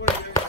Good job.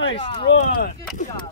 Nice run. Good job. Good job. Woo!